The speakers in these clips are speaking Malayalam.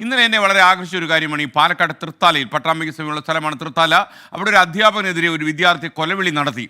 ഇന്നലെ എന്നെ വളരെ ആകർഷിച്ച ഒരു കാര്യമാണ് ഈ പാലക്കാട് തൃത്താലയിൽ പട്ടാമ്പിക്ക് സമീപമുള്ള സ്ഥലമാണ് തൃത്താല. അവിടെ ഒരു അധ്യാപകനെതിരെ ഒരു വിദ്യാർത്ഥി കൊലവിളി നടത്തി.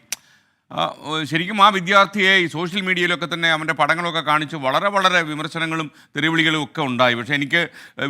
ശരിക്കും ആ വിദ്യാർത്ഥിയെ ഈ സോഷ്യൽ മീഡിയയിലൊക്കെ തന്നെ അവന്റെ പടങ്ങളൊക്കെ കാണിച്ച് വളരെ വളരെ വിമർശനങ്ങളും തെറിവിളികളും ഒക്കെ ഉണ്ടായി. പക്ഷേ എനിക്ക്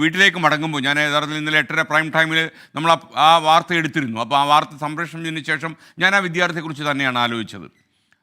വീട്ടിലേക്ക് മടങ്ങുമ്പോൾ ഞാൻ യഥാർത്ഥത്തിൽ ഇന്നലെ എട്ടര പ്രൈം ടൈമിൽ നമ്മൾ ആ വാർത്ത എടുത്തിരുന്നു. അപ്പോൾ ആ വാർത്ത സംപ്രേഷണം ചെയ്തതിന് ശേഷം ഞാൻ ആ വിദ്യാർത്ഥിയെക്കുറിച്ച് തന്നെയാണ് ആലോചിച്ചത്.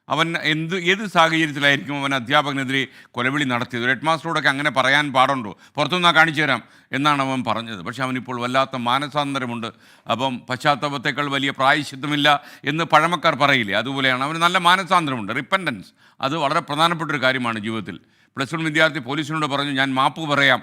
അവൻ എന്ത് ഏത് സാഹചര്യത്തിലായിരിക്കും അവൻ അധ്യാപകനെതിരെ കൊലവിളി നടത്തിയത്? ഹെഡ് മാസ്റ്ററോടൊക്കെ അങ്ങനെ പറയാൻ പാടുണ്ടോ? പുറത്തുനിന്നാ കാണിച്ചു തരാം എന്നാണ് അവൻ പറഞ്ഞത്. പക്ഷേ അവനിപ്പോൾ വല്ലാത്ത മാനസാന്തരമുണ്ട്. അപ്പം പശ്ചാത്തലത്തേക്കാൾ വലിയ പ്രായശുദ്ധമില്ല എന്ന് പഴമക്കാർ പറയില്ലേ? അതുപോലെയാണ്. അവന് നല്ല മാനസാന്തരമുണ്ട്. റിപ്പൻഡൻസ് അത് വളരെ പ്രധാനപ്പെട്ട ഒരു കാര്യമാണ് ജീവിതത്തിൽ. പ്ലസ് വൺ വിദ്യാർത്ഥി പോലീസിനോട് പറഞ്ഞു ഞാൻ മാപ്പ് പറയാം.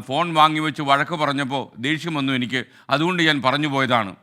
ഫോൺ വാങ്ങി വെച്ച് വഴക്ക് പറഞ്ഞപ്പോൾ ദേഷ്യം വന്നു എനിക്ക്. അതുകൊണ്ട് ഞാൻ പറഞ്ഞു പോയതാണ്.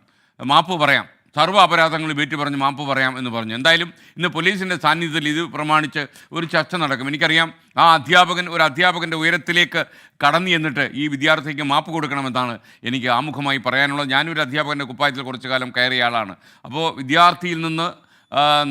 മാപ്പ് പറയാം. സർവ അപരാധങ്ങൾ വീട്ടി പറഞ്ഞ് മാപ്പ് പറയാം എന്ന് പറഞ്ഞു. എന്തായാലും ഇന്ന് പോലീസിന്റെ സാന്നിധ്യത്തിൽ ഇത് പ്രമാണിച്ച് ഒരു ചർച്ച നടക്കും. എനിക്കറിയാം ആ അധ്യാപകൻ ഒരു അധ്യാപകന്റെ ഉയരത്തിലേക്ക് കടന്നു എന്നിട്ട് ഈ വിദ്യാർത്ഥിക്ക് മാപ്പ് കൊടുക്കണമെന്നാണ് എനിക്ക് ആമുഖമായി പറയാനുള്ളത്. ഞാനൊരു അധ്യാപകന്റെ കുപ്പായത്തിൽ കുറച്ചു കാലം കയറിയ ആളാണ്. അപ്പോൾ വിദ്യാർത്ഥിയിൽ നിന്ന്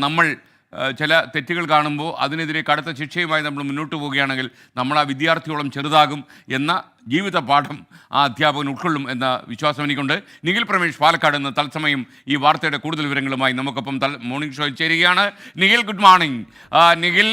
നമ്മൾ ചില തെറ്റുകൾ കാണുമ്പോൾ അതിനെതിരെ കടുത്ത ശിക്ഷയുമായി നമ്മൾ മുന്നോട്ട് പോവുകയാണെങ്കിൽ നമ്മൾ ആ വിദ്യാർത്ഥിയോളം ചെറുതാകും എന്ന ജീവിത പാഠം ആ അധ്യാപകൻ ഉൾക്കൊള്ളും എന്ന വിശ്വാസം എനിക്കുണ്ട്. നിഖിൽ പ്രമേഷ് പാലക്കാട് നിന്ന് തത്സമയം ഈ വാർത്തയുടെ കൂടുതൽ വിവരങ്ങളുമായി നമുക്കൊപ്പം മോർണിംഗ് ഷോയിൽ ചേരുകയാണ്. നിഖിൽ ഗുഡ് മോർണിംഗ് നിഖിൽ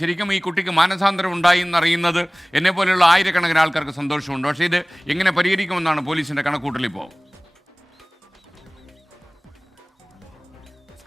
ശരിക്കും ഈ കുട്ടിക്ക് മാനസാന്തരം ഉണ്ടായി എന്നറിയുന്നത് എന്നെ പോലെയുള്ള ആയിരക്കണക്കിന് ആൾക്കാർക്ക് സന്തോഷമുണ്ട്. പക്ഷേ ഇത് എങ്ങനെ പരിഹരിക്കുമെന്നാണ് പോലീസിന്റെ കണക്കൂട്ടൽ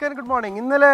ഇപ്പോൾ ഗുഡ് മോർണിംഗ് ഇന്നലെ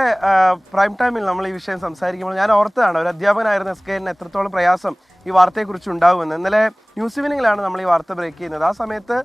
പ്രൈം ടൈമിൽ നമ്മൾ ഈ വിഷയം സംസാരിക്കുമ്പോൾ ഞാൻ ഓർത്തതാണ് ഒരു അധ്യാപകനായിരുന്ന എസ്കേന് എത്രത്തോളം പ്രയാസം ഈ വാർത്തയെക്കുറിച്ച് ഉണ്ടാകുമെന്ന് ഇന്നലെ ന്യൂസ് ഇവനിങ്ങിലാണ് നമ്മൾ ഈ വാർത്ത ബ്രേക്ക് ചെയ്യുന്നത്. ആ സമയത്ത്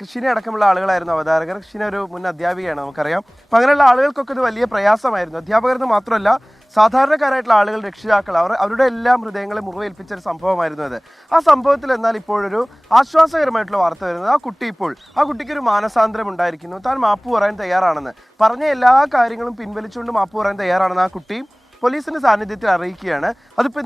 കൃഷിനെ അടക്കമുള്ള ആളുകളായിരുന്നു അവതാരകർ. കൃഷിനെ ഒരു മുൻ അധ്യാപികയാണ് നമുക്കറിയാം. അപ്പം അങ്ങനെയുള്ള ആളുകൾക്കൊക്കെ ഇത് വലിയ പ്രയാസമായിരുന്നു. അധ്യാപകർക്ക് മാത്രമല്ല സാധാരണക്കാരായിട്ടുള്ള ആളുകൾ രക്ഷിതാക്കൾ അവർ അവരുടെ എല്ലാം ഹൃദയങ്ങളെ മുറിവേൽപ്പിച്ച ഒരു സംഭവമായിരുന്നു അത്. ആ സംഭവത്തിൽ എന്നാൽ ഇപ്പോഴൊരു ആശ്വാസകരമായിട്ടുള്ള വാർത്ത വരുന്നത് ആ കുട്ടി ഇപ്പോൾ ആ കുട്ടിക്ക് ഒരു മാനസാന്തരം ഉണ്ടായിരിക്കുന്നു. താൻ മാപ്പ് പറയാൻ തയ്യാറാണെന്ന്. പറഞ്ഞ എല്ലാ കാര്യങ്ങളും പിൻവലിച്ചുകൊണ്ട് മാപ്പ് പറയാൻ തയ്യാറാണെന്ന് ആ കുട്ടി പോലീസിന്റെ സാന്നിധ്യത്തിൽ അറിയിക്കുകയാണ്. അതിപ്പോൾ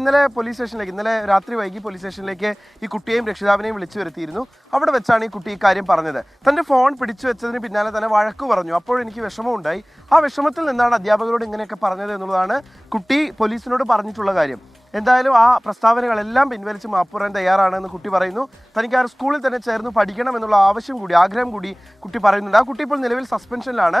ഇന്നലെ പോലീസ് സ്റ്റേഷനിലേക്ക് ഇന്നലെ രാത്രി വൈകി പോലീസ് സ്റ്റേഷനിലേക്ക് ഈ കുട്ടിയെയും രക്ഷിതാവിനെയും വിളിച്ചു വരുത്തിയിരുന്നു. അവിടെ വെച്ചാണ് ഈ കുട്ടി ഇക്കാര്യം കാര്യം പറഞ്ഞത്. തന്റെ ഫോൺ പിടിച്ചു വെച്ചതിന് പിന്നാലെ തന്നെ വഴക്ക് പറഞ്ഞു. അപ്പോൾ എനിക്ക് വിഷമമുണ്ടായി. ആ വിഷമത്തിൽ നിന്നാണ് അധ്യാപകരോട് ഇങ്ങനെയൊക്കെ പറഞ്ഞത് എന്നുള്ളതാണ് കുട്ടി പോലീസിനോട് പറഞ്ഞിട്ടുള്ള കാര്യം. എന്തായാലും ആ പ്രസ്താവനകളെല്ലാം പിൻവലിച്ച് മാപ്പ് തയ്യാറാണെന്ന് കുട്ടി പറയുന്നു. തനിക്ക് ആ സ്കൂളിൽ തന്നെ ചേർന്ന് പഠിക്കണം എന്നുള്ള ആവശ്യം കൂടി ആഗ്രഹം കൂടി കുട്ടി പറയുന്നുണ്ട്. ആ കുട്ടി ഇപ്പോൾ നിലവിൽ സസ്പെൻഷനിലാണ്.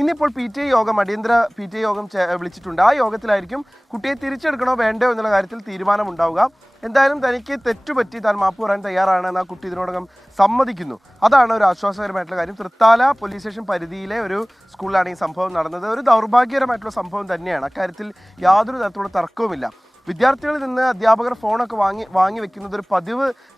ഇന്നിപ്പോൾ പി ടി ഐ യോഗം അടിയന്തര പി ടി ഐ യോഗം വിളിച്ചിട്ടുണ്ട്. ആ യോഗത്തിലായിരിക്കും കുട്ടിയെ തിരിച്ചെടുക്കണോ വേണ്ടോ എന്നുള്ള കാര്യത്തിൽ തീരുമാനമുണ്ടാവുക. എന്തായാലും തനിക്ക് തെറ്റുപറ്റി താൻ മാപ്പ് പറയാൻ തയ്യാറാണെന്ന് ആ കുട്ടി ഇതിനോടകം സമ്മതിക്കുന്നു. അതാണ് ഒരു ആശ്വാസകരമായിട്ടുള്ള കാര്യം. തൃത്താല പോലീസ് സ്റ്റേഷൻ പരിധിയിലെ ഒരു സ്കൂളിലാണ് ഈ സംഭവം നടന്നത്. ഒരു ദൗർഭാഗ്യകരമായിട്ടുള്ള സംഭവം തന്നെയാണ്. അക്കാര്യത്തിൽ യാതൊരു തരത്തിലുള്ള തർക്കവുമില്ല. വിദ്യാർത്ഥികളിൽ നിന്ന് അധ്യാപകർ ഫോണൊക്കെ വാങ്ങി വാങ്ങി വെക്കുന്നത് ഒരു പതിവ്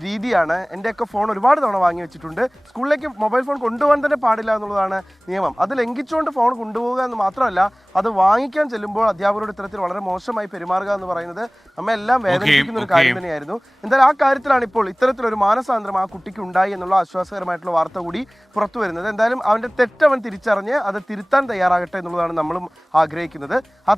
രീതിയാണ്. എന്റെയൊക്കെ ഫോൺ ഒരുപാട് തവണ വാങ്ങി വെച്ചിട്ടുണ്ട്. സ്കൂളിലേക്ക് മൊബൈൽ ഫോൺ കൊണ്ടുപോകാൻ തന്നെ പാടില്ല എന്നുള്ളതാണ് നിയമം. അത് ലംഘിച്ചുകൊണ്ട് ഫോൺ കൊണ്ടുപോകുക എന്ന് മാത്രമല്ല അത് വാങ്ങിക്കാൻ ചെല്ലുമ്പോൾ അധ്യാപകരോട് ഇത്തരത്തിൽ വളരെ മോശമായി പെരുമാറുക എന്ന് പറയുന്നത് നമ്മെ എല്ലാം വേദനിപ്പിക്കുന്ന ഒരു. കാര്യം തന്നെയായിരുന്നു. എന്തായാലും ആ കാര്യത്തിലാണ് ഇപ്പോൾ ഇത്തരത്തിലൊരു മാനസാന്തരം ആ കുട്ടിക്ക് ഉണ്ടായി എന്നുള്ള ആശ്വാസകരമായിട്ടുള്ള വാർത്ത കൂടി പുറത്തു വരുന്നത്. എന്തായാലും അവന്റെ തെറ്റവൻ തിരിച്ചറിഞ്ഞ് അത് തിരുത്താൻ തയ്യാറാകട്ടെ എന്നുള്ളതാണ് നമ്മളും ആഗ്രഹിക്കുന്നത്. ആ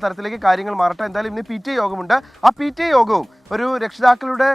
തരത്തിലേക്ക് കാര്യങ്ങൾ മാറട്ടെ. എന്തായാലും ഇന്ന് പി ടി യോഗമുണ്ട്. ആ പി ടി എ യോഗവും ഒരു രക്ഷിതാക്കളുടെ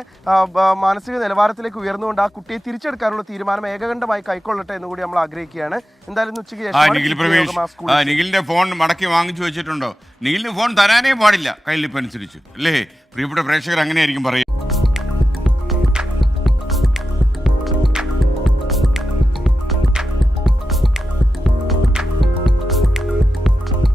മാനസിക നിലവാരത്തിലേക്ക് ഉയർന്നുകൊണ്ട് ആ കുട്ടിയെ തിരിച്ചെടുക്കാനുള്ള തീരുമാനം ഏകകണ്ഠമായി കൈക്കൊള്ളട്ടെ എന്ന് കൂടി നമ്മൾ ആഗ്രഹിക്കുകയാണ്. എന്തായാലും ഉച്ചയ്ക്ക് നിഖിലിന്റെ ഫോൺ മടക്കി വാങ്ങിച്ചു വെച്ചിട്ടുണ്ടോ? നിഖിലിന് ഫോൺ തരാനേ പാടില്ല കയ്യിലിപ്പം അനുസരിച്ച് അല്ലേ? പ്രിയപ്പെട്ട പ്രേക്ഷകർ അങ്ങനെയായിരിക്കും പറയുക.